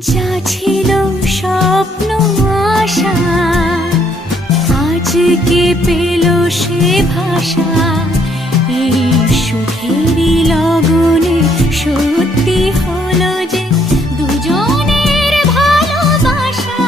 যা ছিল স্বপ্ন আশা আজকে পেল সে ভাষা? এই সুখেরই লগনে সত্যি হলো যে দুজনের ভালোবাসা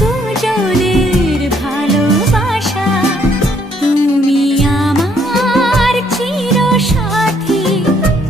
দুজনের ভালোবাসা। তুমি আমার চির সাথী,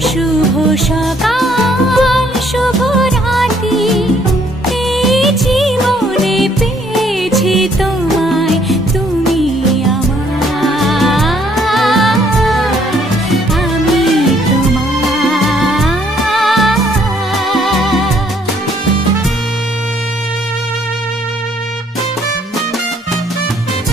শুভ সকাল।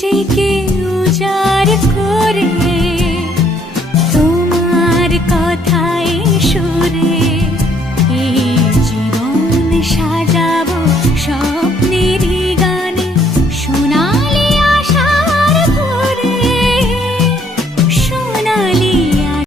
নিজেকে যার করে